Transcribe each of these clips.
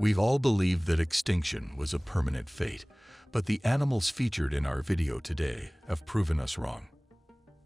We've all believed that extinction was a permanent fate, but the animals featured in our video today have proven us wrong.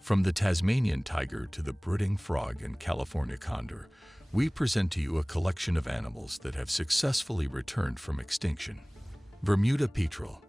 From the Tasmanian tiger to the brooding frog and California condor, we present to you a collection of animals that have successfully returned from extinction. Bermuda petrel.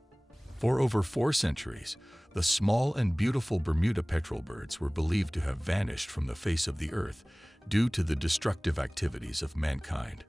For over four centuries, the small and beautiful Bermuda petrel birds were believed to have vanished from the face of the earth due to the destructive activities of mankind.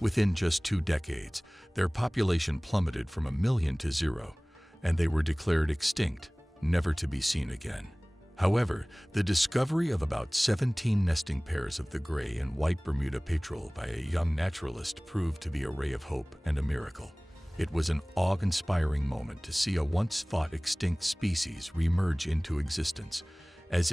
Within just two decades, their population plummeted from a million to zero, and they were declared extinct, never to be seen again. However, the discovery of about 17 nesting pairs of the gray and white Bermuda petrel by a young naturalist proved to be a ray of hope and a miracle. It was an awe-inspiring moment to see a once-thought extinct species reemerge into existence, as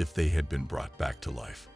if they had been brought back to life.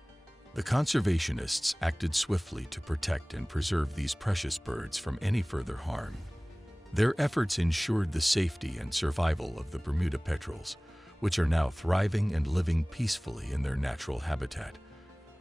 The conservationists acted swiftly to protect and preserve these precious birds from any further harm. Their efforts ensured the safety and survival of the Bermuda petrels, which are now thriving and living peacefully in their natural habitat,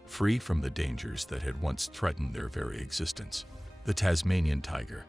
free from the dangers that had once threatened their very existence. The Tasmanian tiger.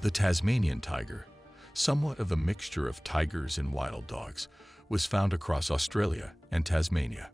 The Tasmanian tiger, somewhat of a mixture of tigers and wild dogs, was found across Australia and Tasmania.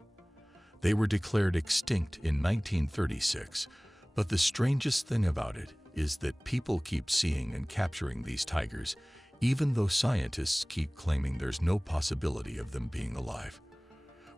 They were declared extinct in 1936, but the strangest thing about it is that people keep seeing and capturing these tigers, even though scientists keep claiming there's no possibility of them being alive.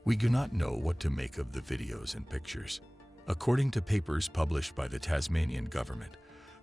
We do not know what to make of the videos and pictures. According to papers published by the Tasmanian government,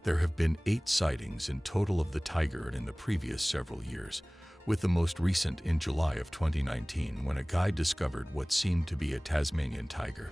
there have been eight sightings in total of the tiger in the previous several years, with the most recent in July of 2019 when a guide discovered what seemed to be a Tasmanian tiger.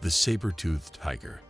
The saber-toothed tiger.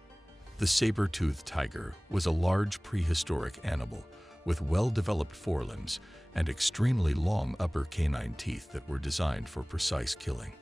The saber-toothed tiger was a large prehistoric animal with well-developed forelimbs and extremely long upper canine teeth that were designed for precise killing.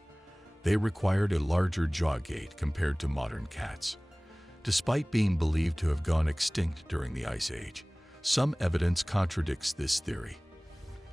They required a larger jaw gape compared to modern cats. Despite being believed to have gone extinct during the Ice Age, some evidence contradicts this theory.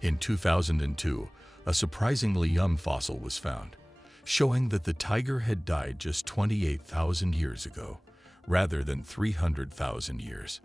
In 2002, a surprisingly young fossil was found, showing that the tiger had died just 28,000 years ago, rather than 300,000 years.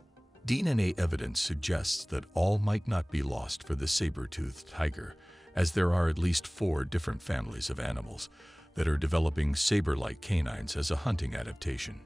DNA evidence suggests that all might not be lost for the saber-toothed tiger, as there are at least four different families of animals that are developing saber-like canines as a hunting adaptation.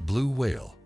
Blue whale.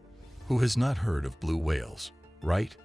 Who has not heard of blue whales, right?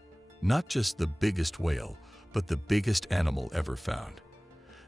Not just the biggest whale, but the biggest animal ever found.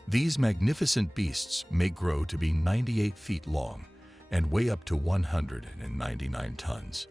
These magnificent beasts may grow to be 98 feet long and weigh up to 199 tons.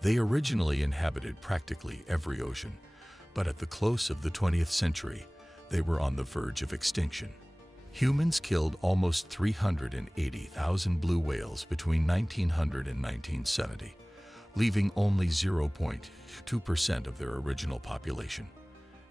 They originally inhabited practically every ocean, but at the close of the 20th century, they were on the verge of extinction. Humans killed almost 380,000 blue whales between 1900 and 1970, leaving only 0.2% of their original population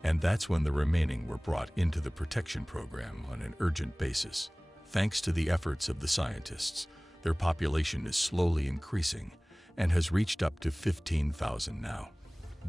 and that's when the remaining were brought into the protection program on an urgent basis. Thanks to the efforts of the scientists, their population is slowly increasing and has reached up to 15,000 now.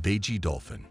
Baiji dolphin.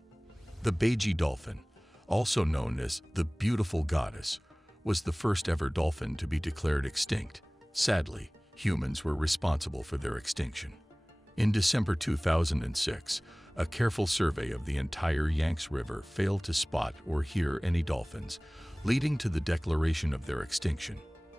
The Baiji dolphin, also known as the beautiful goddess, was the first ever dolphin to be declared extinct. Sadly, humans were responsible for their extinction. In December 2006, a careful survey of the entire Yangtze River failed to spot or hear any dolphins, leading to the declaration of their extinction.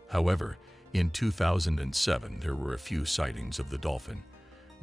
However, in 2007 there were a few sightings of the dolphin,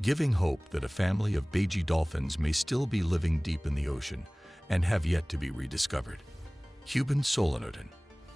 giving hope that a family of Baiji dolphins may still be living deep in the ocean and have yet to be rediscovered. Cuban Solenodon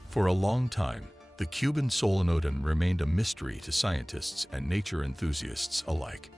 For a long time, the Cuban Solenodon remained a mystery to scientists and nature enthusiasts alike.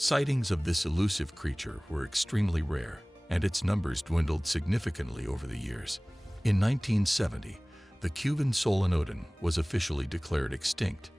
Sightings of this elusive creature were extremely rare, and its numbers dwindled significantly over the years. In 1970, the Cuban solenodon was officially declared extinct,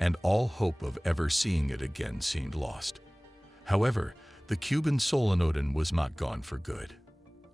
and all hope of ever seeing it again seemed lost. However, the Cuban solenodon was not gone for good.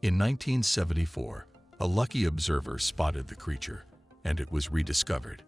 In 1974, a lucky observer spotted the creature, and it was rediscovered.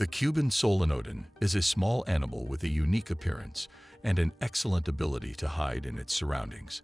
The Cuban solenodon is a small animal with a unique appearance and an excellent ability to hide in its surroundings.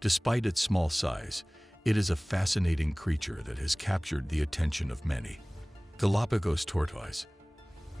Despite its small size, it is a fascinating creature that has captured the attention of many. Galapagos tortoise.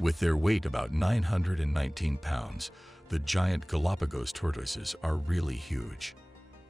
With their weight about 919 pounds, the giant Galapagos tortoises are really huge.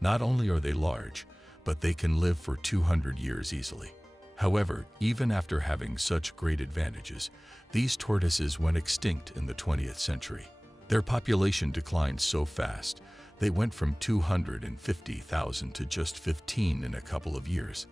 Not only are they large, but they can live for 200 years easily. However, even after having such great advantages, these tortoises went extinct in the 20th century. Their population declined so fast, they went from 250,000 to just 15 in a couple of years.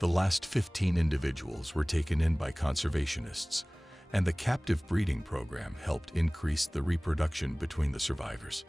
The last 15 individuals were taken in by conservationists, and the captive breeding program helped increase the reproduction between the survivors.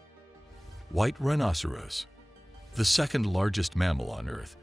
White rhinoceros, the second largest mammal on Earth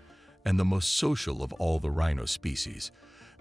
and the most social of all the rhino species,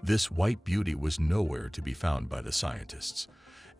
this white beauty was nowhere to be found by the scientists,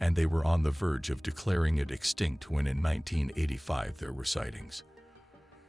and they were on the verge of declaring it extinct when in 1985 there were sightings.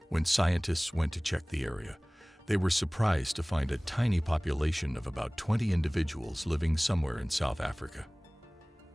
When scientists went to check the area, they were surprised to find a tiny population of about 20 individuals living somewhere in South Africa.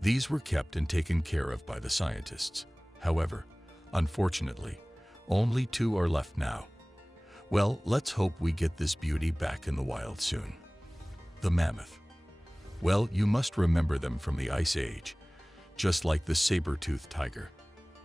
These were kept and taken care of by the scientists. However, unfortunately, only two are left now. Well, let's hope we get this beauty back in the wild soon. The mammoth. Well, you must remember them from the Ice Age, just like the saber-toothed tiger.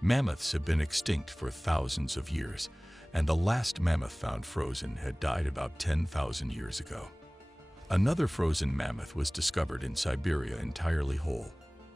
Mammoths have been extinct for thousands of years, and the last mammoth found frozen had died about 10,000 years ago. Another frozen mammoth was discovered in Siberia entirely whole.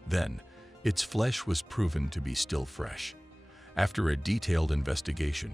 Then, its flesh was proven to be still fresh. After a detailed investigation,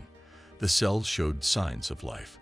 the cells showed signs of life.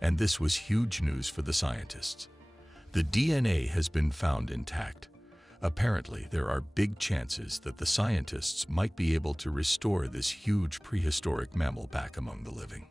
And this was huge news for the scientists. The DNA has been found intact. Apparently, there are big chances that the scientists might be able to restore this huge prehistoric mammal back among the living.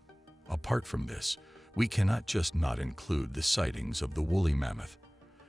Apart from this, we cannot just not include the sightings of the woolly mammoth.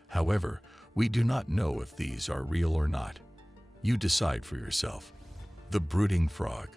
However, we do not know if these are real or not. You decide for yourself. The brooding frog.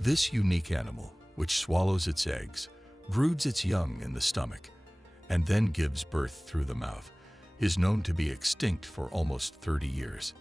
This unique animal, which swallows its eggs, broods its young in the stomach, and then gives birth through the mouth, is known to be extinct for almost 30 years.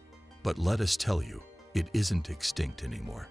But let us tell you, it isn't extinct anymore.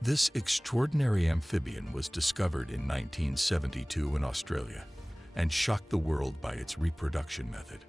This extraordinary amphibian was discovered in 1972 in Australia and shocked the world by its reproduction method.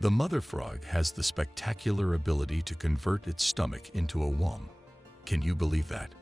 The mother frog has the spectacular ability to convert its stomach into a womb. Can you believe that?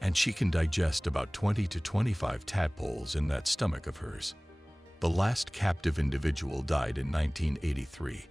And she can digest about 20 to 25 tadpoles in that stomach of hers. The last captive individual died in 1983,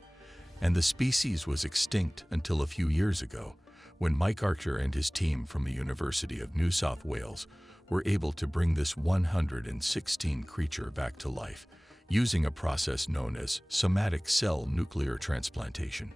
and the species was extinct until a few years ago when Mike Archer and his team from the University of New South Wales were able to bring this 116 creature back to life using a process known as somatic cell nuclear transplantation.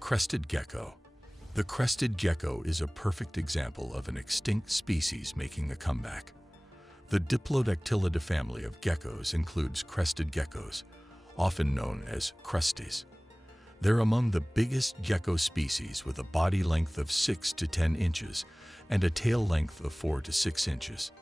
Crested gecko. The crested gecko is a perfect example of an extinct species making a comeback. The Diplodactylidae family of geckos includes crested geckos, often known as cresties. They're among the biggest gecko species with a body length of 6 to 10 inches and a tail length of 4 to 6 inches.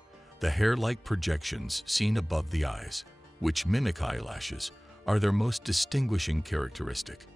The hair-like projections seen above the eyes, which mimic eyelashes, are their most distinguishing characteristic.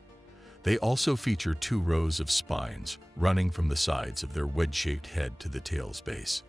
They also feature two rows of spines running from the sides of their wedge-shaped head to the tail's base.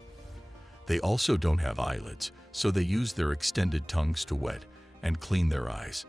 They also don't have eyelids, so they use their extended tongues to wet and clean their eyes.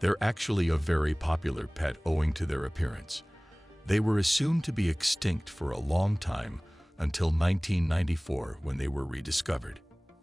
They're actually a very popular pet owing to their appearance. They were assumed to be extinct for a long time until 1994 when they were rediscovered.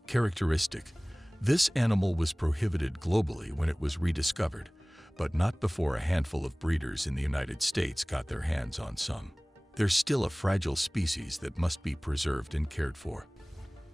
Characteristic, this animal was prohibited globally when it was rediscovered, but not before a handful of breeders in the United States got their hands on some. They're still a fragile species that must be preserved and cared for.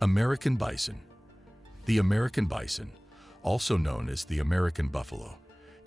American bison. The American bison, also known as the American buffalo,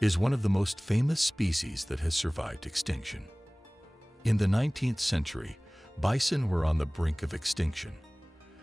is one of the most famous species that has survived extinction. In the 19th century, bison were on the brink of extinction.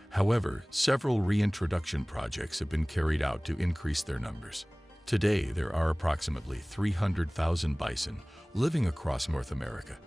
However, several reintroduction projects have been carried out to increase their numbers. Today, there are approximately 300,000 bison living across North America,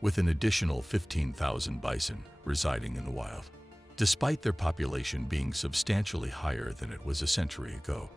with an additional 15,000 bison residing in the wild. Despite their population being substantially higher than it was a century ago,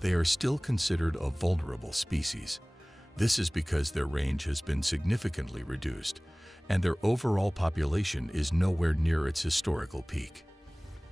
they are still considered a vulnerable species. This is because their range has been significantly reduced, and their overall population is nowhere near its historical peak.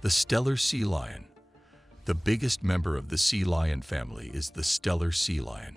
The Steller sea lion. The biggest member of the sea lion family is the Steller sea lion.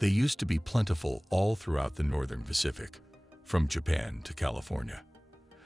They used to be plentiful all throughout the northern Pacific, from Japan to California.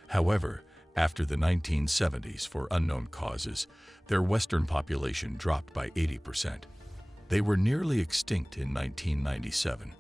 However, After the 1970s, for unknown causes, their western population dropped by 80%. They were nearly extinct in 1997,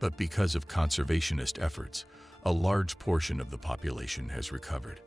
but because of conservationist efforts, a large portion of the population has recovered.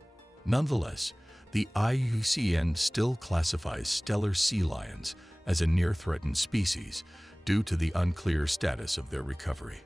Nonetheless, the IUCN still classifies Steller sea lions as a near-threatened species due to the unclear status of their recovery.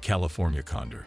California condor.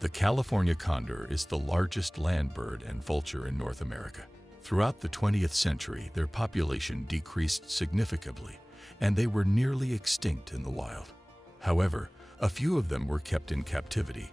The California condor is the largest land bird and vulture in North America. Throughout the 20th century, their population decreased significantly, and they were nearly extinct in the wild. However, a few of them were kept in captivity,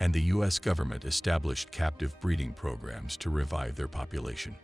and the U.S. government established captive breeding programs to revive their population.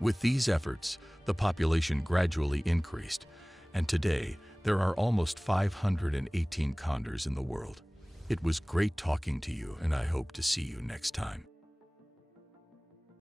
With these efforts, the population gradually increased, and today there are almost 518 condors in the world. It was great talking to you, and I hope to see you next time.